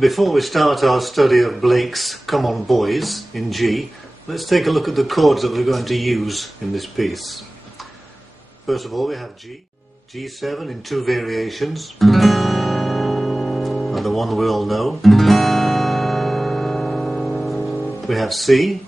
Before we start our study of Blake's Come On Boys in G, let's take a look at the chords that we're going to use in this piece. First of all, we have G, G7 in two variations, the one we all know. We have C,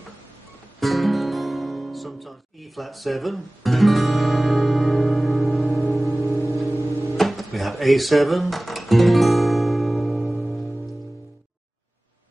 sometimes E flat 7, we have A7,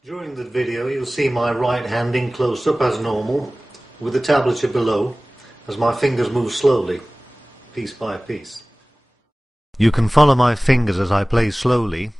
During the video you'll see my right hand in close up as normal with the tablature below as my fingers move slowly, piece by piece. You can follow my fingers as I play slowly.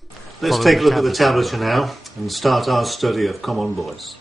Let's take a look at the tablature now and start our study of Come On Boys.